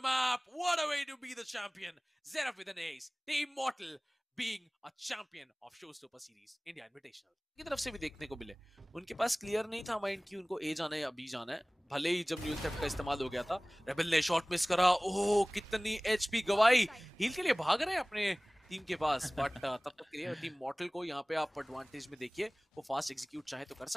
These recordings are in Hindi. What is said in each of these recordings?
the map. What a way to be the champion. Zeref with an ace. Team Mortal being a champion of Showstopper Series India Invitational. की तरफ़ से भी देखने को मिले उनके पास क्लियर नहीं था माइंड कि उनको ए जाना है या बी जाना है भले ही जब न्यूल थेफ्ट का इस्तेमाल हो गया था रेबल ने शॉट मिस करा ओह कितनी एचपी गवाई हील के लिए भाग रहे हैं अपने टीम के पास बट तब तक के लिए टीम मॉडल को यहाँ पे आप एडवांटेज में देखिए वो फास्ट एग्जीक्यूट चाहे तो कर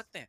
सकते हैं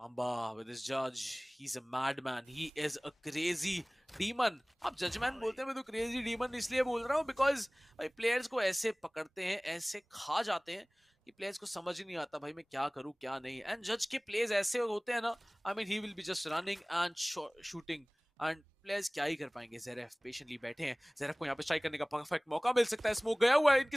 Mamba with his judge. He's a madman. He is a crazy demon. आप जजमैन बोलते हैं मैं तो क्रेजी डीमन इसलिए बोल रहा हूँ बिकॉज़ भाई प्लेयर्स को ऐसे पकड़ते हैं ऐसे खा जाते हैं कि प्लेयर्स को समझ ही नहीं आता भाई मैं क्या करूँ क्या नहीं। एंड जज के प्लेयर्स ऐसे होते हैं ना I mean he will be just running and shooting and players क्या ही कर पाएँगे? जेरेफ पेशेंटली बैठे हैं। जेरेफ को यहाँ पे स्ट्राइक करने का परफेक्ट मौका मिल सकता है। स्मोक गया हुआ है इनके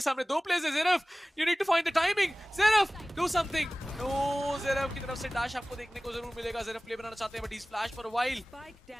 सामने दो प्लेयर्स है। Zeref you need to find the timing Zeref do something no Zeref की तरफ़ से डैश आपको देखने को ज़रूर मिलेगा। जेरेफ प्ले बनाना चाहते हैं but he flash for a while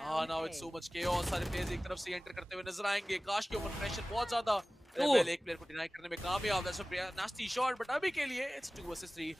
हाँ now it's so much chaos सारे प्लेयर्स एक तरफ़ से एंटर करते हुए नज़र आएँगे। काश के ऊपर प्रेशर बहुत ज़्यादा। रेबेल एक प्लेयर को डिनाई करने में कामयाब। That's a nasty shot but अभी के लिए इट्स 2 वर्सेस 3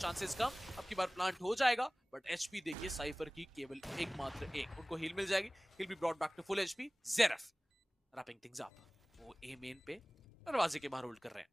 चांसेस कम। अब की बार प्लांट हो जाएगा बट एचपी देखिए साइफर की केवल एकमात्र एक। उनको हील मिल जाएगी। Heal be brought back to full HP Zeref wrapping things up वो ए मेन पे दरवाजे के बाहर होल्ड कर रहे हैं।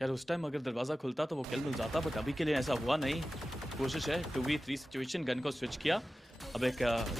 यार उस टाइम अगर दरवाज़ा खुलता तो वो किल मिल जाता बट अभी के लिए ऐसा हुआ नहीं। कोशिश है two v three situation gun को स्विच किया। अब एक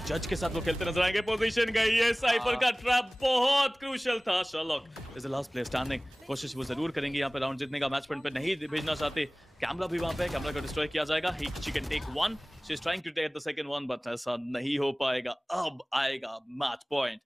जज के साथ वो खेलते नज़र आएँगे। पोजीशन गई है साइफर का ट्रैप बहुत क्रूशियल था Sherlock is the last player standing कोशिश वो ज़रूर करेंगे यहाँ पे राउंड जीतने का मैच पॉइंट पे नहीं भेजना चाहते। कैमरा भी वहाँ पे कैमरा को डिस्ट्रॉय किया जाएगा। He she can take one she is trying to take the second one but ऐसा नहीं हो पाएगा। अब आएगा मैच पॉइंट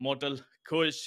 मॉर्टल खुश।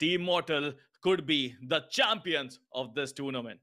Team Mortal could be the champions of this tournament.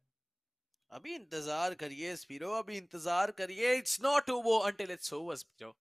अभी इंतज़ार करिए स्पीरो अभी इंतज़ार करिए। It's not over until it's over Spiro.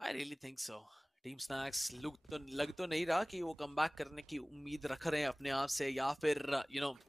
I really think so team Snax look तो लग तो नहीं रहा कि वो कम करने की उम्मीद रख रहे हैं अपने आप से या फिर यू you नो know,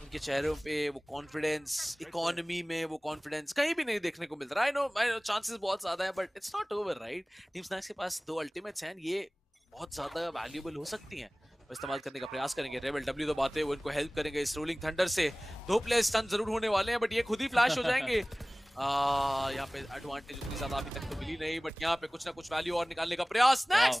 उनके चेहरों पे वो कॉन्फिडेंस इकोनॉमी में वो कॉन्फिडेंस कहीं भी नहीं देखने को मिलता I know I know chances बहुत ज़्यादा है but it's not over right team Snax के पास दो अल्टीमेट्स हैं ये बहुत ज़्यादा वैल्यूएबल हो सकती हैं। इस्तेमाल करने का प्रयास करेंगे। रेबल डब्ल्यू तो बातें वो इनको हेल्प करेंगे इस रोलिंग थंडर से। दो प्लेयर्स स्टन ज़रूर होने वाले हैं बट ये खुद ही फ्लैश हो जाएँगे। यहाँ पे एडवांटेज उतनी ज़्यादा अभी तक तो मिली नहीं बट यहाँ पे कुछ ना कुछ वैल्यू और निकालने का प्रयास। स्नैक्स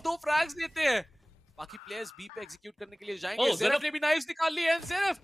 दो फ्रैग्स देते हैं। बाकी प्लेयर्स बी पे एग्जीक्यूट करने के लिए जाएँगे। Oh, जेरफ ने भी नाइफ्स निकाल लिए हैं जेरफ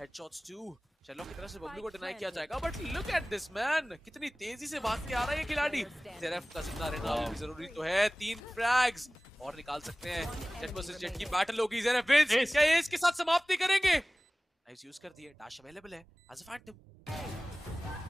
हेडशॉट्स टू चलो की तरफ़ से बबलू को डिनाई किया जाएगा but look at this man कितनी तेज़ी से भाग के आ रहा है ये खिलाड़ी। जेरफ का ज़िंदा रहना भी ज़रूरी तो है। तीन फ्रैग्स और निकाल सकते हैं। जेट वर्सेस जेट की बैटल होगी। जेरफ विंस क्या ये इसके साथ समाप्ति करेंगे? नाइस यूज़ कर दिए। डैश अवेलेबल है। As a phantom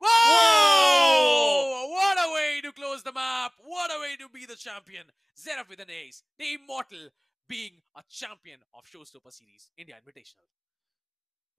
Whoa! What a way to close the map! What a way to be the champion! Zeraf with an ace. The Immortal being a champion of Showstopper Series India Invitational.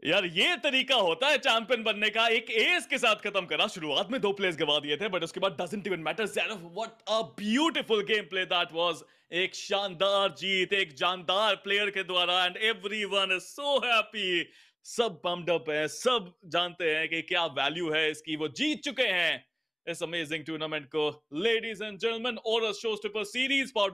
यार ये तरीका होता है चैंपियन बनने का। एक एस के साथ खत्म करा शुरुआत में दो प्लेयर्स गवा दिए थे बट उसके बाद doesn't even matter what a beautiful game play that was एक शानदार जीत, एक जानदार प्लेयर के द्वारा and every one is so happy सब पम्ड अप है, सब जानते हैं कि क्या वैल्यू है इसकी। वो जीत चुके हैं इस अमेजिंग टूर्नामेंट को। लेडीज़ एंड जेंटलमैन और showstopper series powered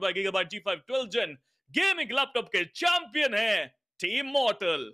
by Gigabyte G5 12 gen gaming laptop के चैंपियन है टीम मॉर्टल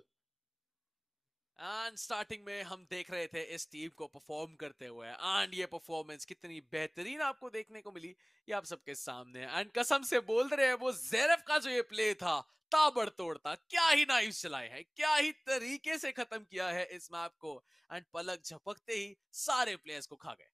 एंड स्टार्टिंग में हम देख रहे थे इस टीम को परफॉर्म करते हुए एंड ये परफॉर्मेंस कितनी बेहतरीन आपको देखने को मिली ये आप सबके सामने एंड कसम से बोल रहे हैं वो जेरफ का जो ये प्ले था ताबड़तोड़ था क्या ही नाइफ चलाए हैं क्या ही तरीके से खत्म किया है इस मैप को एंड पलक झपकते ही सारे प्लेयर्स को खा गए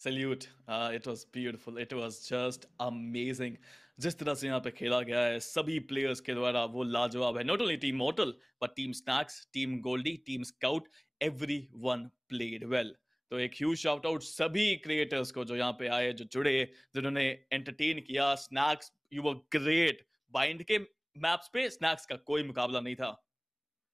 Salute. Uh, it was beautiful. It was just amazing. जिस तरह से यहाँ पे खेला गया है, सभी प्लेयर्स के द्वारा वो लाजवाब है। Not only team Mortal but team Snax team Goldy team Scout everyone played well तो एक ह्यूज शाउट आउट सभी क्रिएटर्स को जो यहाँ पे आए, जो जुड़े, जिन्होंने एंटरटेन किया। Snax you were great Bind के मैप्स पे स्नैक्स का कोई मुकाबला नहीं था।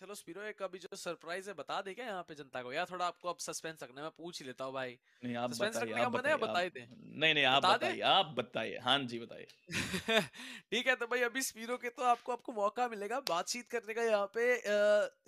चलो स्पीरो एक अभी जो सरप्राइज़ है बता दे क्या यहाँ पे जनता को? यार थोड़ा आपको अब सस्पेंस रखना है मैं पूछ ही लेता हूँ भाई। नहीं आप बताइए आप बताइए बताइए दे। नहीं नहीं आप बताइए आप बताइए। हाँ जी बताइए। ठीक है तो भाई अभी स्पीरो के तो आपको आपको मौका मिलेगा बातचीत करने का यहाँ पे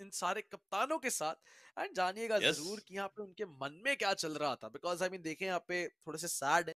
इन सारे कप्तानों के साथ। एंड जानिएगा ज़रूर कि यहाँ पे उनके मन में क्या चल रहा था बिकॉज़ आई मीन देखें यहाँ पे थोड़े से सैड